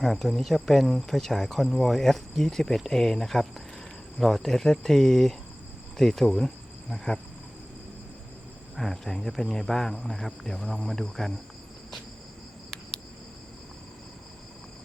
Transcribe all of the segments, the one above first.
อ่าตัวนี้จะเป็นไฟฉาย Convoy F 2 1 A นะครับ หลอด SST 40 นะครับอ่าแสงจะเป็นไงบ้างนะครับ เดี๋ยวลองมาดูกัน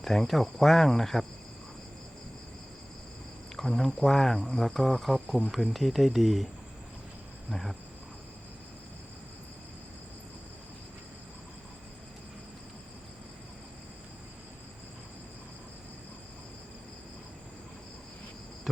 แสงจะออกกว้างนะครับค่อนข้างกว้างแล้วก็ครอบคลุมพื้นที่ได้ดีนะครับ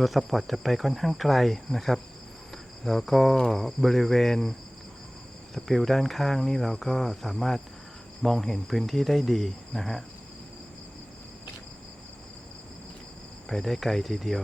ตัวสปอร์ตจะไปค่อนข้างไกลนะครับ แล้วก็บริเวณสปิลด้านข้างนี่เราก็สามารถมองเห็นพื้นที่ได้ดีนะฮะ ไปได้ไกลทีเดียว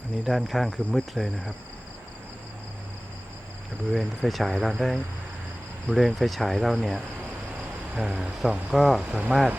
อันนี้ด้านข้างคือมืดเลยนะครับบริเวณไฟฉายเราได้บริเวณไฟฉายเราเนี่ยส่องก็สามารถ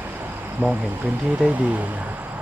มองเห็นพื้นที่ได้ดีนะครับ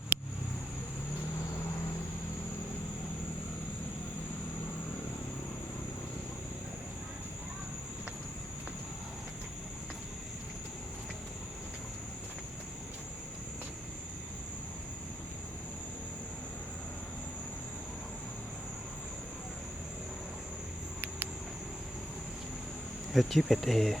H21A